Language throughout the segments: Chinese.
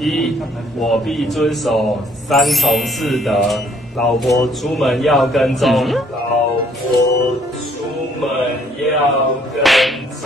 一，我必遵守三从四德。老婆出门要跟踪，老婆出门要跟踪。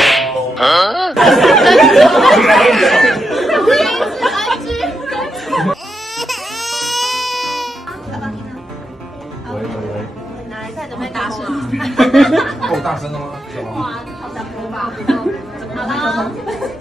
喂喂喂，来，再准备大声。够大声了吗？哇，好大声吧？好了，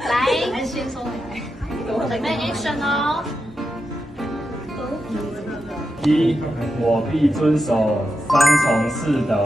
来，先说，准备 action 哦。一，我必遵守三从四德。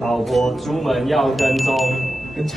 老婆出门要跟踪，跟踪。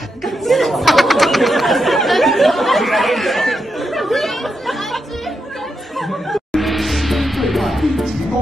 对外一鞠躬，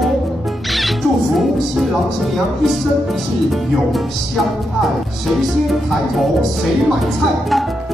祝福新郎新娘一生一世永相爱。谁先抬头，谁买菜。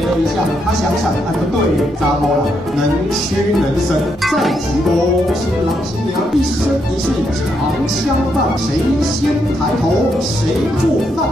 了一下，他想想，哎不对，咋么了？能屈能伸。再鞠躬，新郎新娘一生一世长相伴。谁先抬头，谁做饭。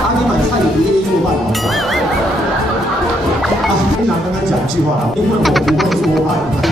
啊，你买菜也不愿意做饭哦。啊，经常跟他讲一句话，因为我不会做饭。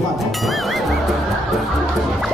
饭。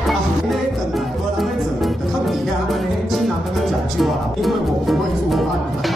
啊，今天等来无人在做，就靠底下安尼，经常跟他讲句话，因为我不会做饭。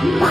Bye.